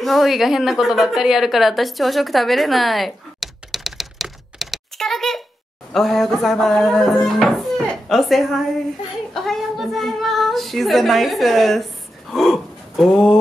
クロイが変なことばっかりやるから私朝食食べれない Ohayou gozaimasu. Oh, say hi. おはようございます She's the nicest. oh.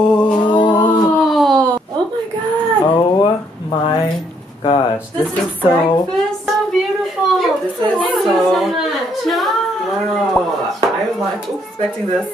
Oh my god Oh my gosh. This, is, so. breakfast so beautiful This is so. much Wow. I was not expecting this.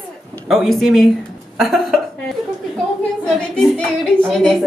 Oh, you see me. 興奮されてて嬉しいです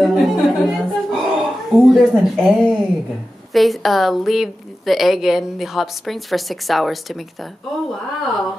oh, there's an egg. They uh, leave the egg in the hot springs for six hours to make the. Oh wow.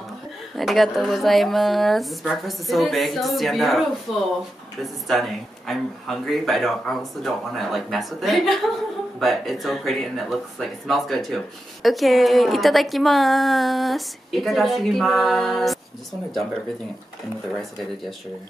ありがとうございま This す。 breakfast is so It big is to so stand up. beautiful. This is stunning. I'm hungry, but I don't. I also don't want to like mess with it. But it's so pretty and it looks like it smells good too. OK、いただきます。 Itadakimasu. I just want to dump everything in with the rice that I did yesterday.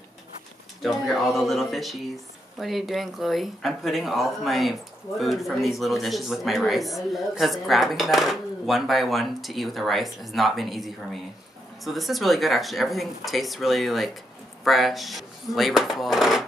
Don't forget all the little fishies. What are you doing, Chloe? I'm putting all of my food from these little dishes with my rice because grabbing them one by one to eat with the rice has not been easy for me. So this is really good actually. Everything tastes really like fresh, flavorful,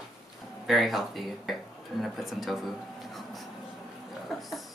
very healthy. Okay, I'm gonna put some tofu. Yes.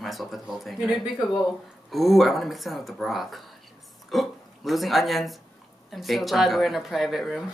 Might as well put the whole thing. You need bigger bowl. Ooh, I want to mix it with the broth. Oh, losing onions. I'm Big so chunk glad we're it. in a private room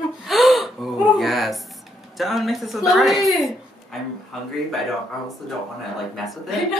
oh yes. Don't mix this with the rice. I'm hungry, but I don't. I also don't want to like mess with it.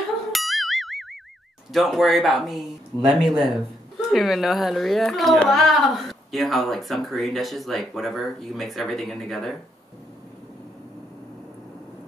Don't worry about me. Let me live. I don't even know how to react. Oh yeah. wow. You know how like some Korean dishes, like whatever, you mix everything in together.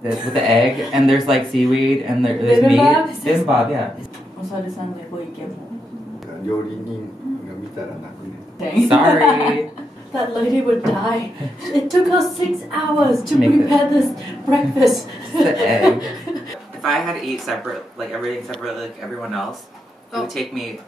This with the egg, and there's like seaweed, and there, there's bibimbap? meat. Bibimbap, yeah. Sorry. That lady would die. It took us six hours to Make it. prepare this breakfast. the egg. If I had to eat separate, like everything separate, like everyone else, it Oh. would take me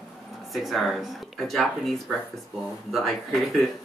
six hours. A Japanese breakfast bowl that I created.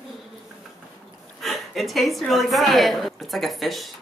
It tastes really Let's see good. it. It's like a fish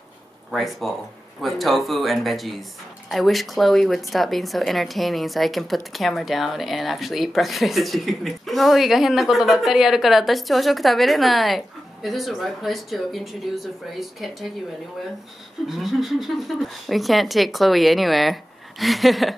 rice bowl with tofu and veggies. I wish Chloe would stop being so entertaining so I can put the camera down and actually eat breakfast. Chloe が変なことばっかりやるから私朝食食べれない。 Is this the right place to introduce the phrase can't take you anywhere? We can't take Chloe anywhere.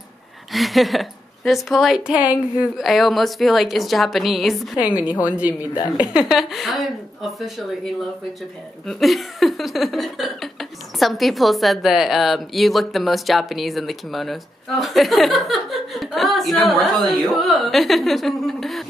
this polite Tang, who I almost feel like is Japanese. Tang 日本人みたい。 I'm officially in love with Japan. Some people said that um, you look the most Japanese in the kimonos. Oh. oh Even more so than you? Cool.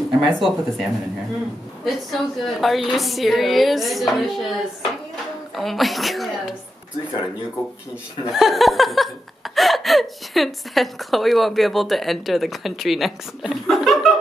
I might as well put the salmon in here. It's so good. Are you serious? Very delicious. Oh my god. Yes. 暑いから入国禁止になってる It said Chloe won't be able to enter the country next time.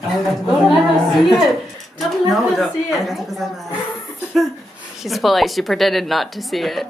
Don't let her see it. Don't let No, her don't. see it. Arigatou gozaimasu. She's polite. She pretended not to see it.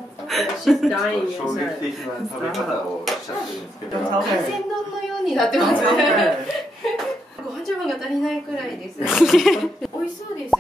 She's dying 衝撃 inside. 的な食べ方をしちゃってるんですけど Don't tell 海 her. 鮮丼のようになってますね Don't tell her. ご飯茶碗が足りないくらいです美味しそうです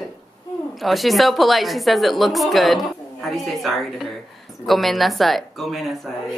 Oh, she's so polite. She says it looks good. How do you say sorry to her? ごめんなさい. Gomenasai.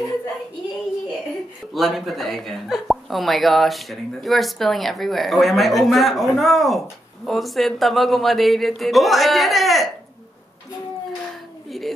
いえいえ Let me put the egg in. Oh my gosh. Getting this? You are spilling everywhere. Oh, am I? Oh, man. Oh, no. 温泉卵まで入れてる。 Oh, I did 入れす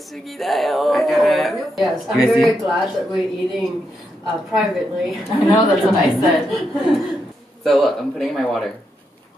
ぎだよ。 it. I did it. Yes, I'm You guys very see? glad that we're eating uh, privately. I know, that's what I said. So look, I'm putting in my water.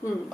Hmm.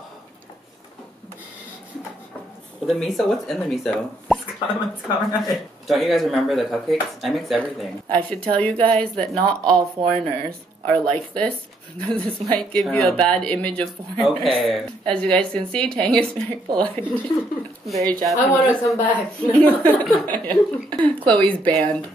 Well, the miso, what's in the miso? It's coming, it's coming out. Don't you guys remember the cupcakes? I mix everything. I should tell you guys that not all foreigners are like this. Because this might give you a Oh. bad image of foreigners. Okay. As you guys can see, Tang is very polite. very Japanese. I want to come back. Yeah. Chloe's banned.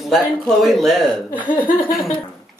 Let Chloe live.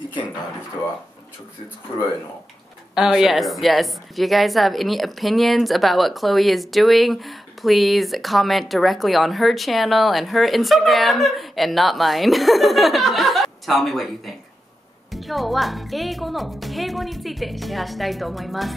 意見がある人は直接クロエの Oh, yes, yes. If you guys have any opinions about what Chloe is doing, please comment directly on her channel and her Instagram and not mine. Tell me what you think. 今日は英語の敬語についてシェアしたいと思います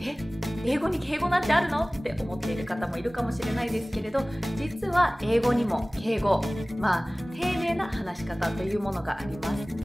え？英語に敬語なんてあるの？って思っている方もいるかもしれないですけれど実は英語にも敬語まあ丁寧な話し方というものがあります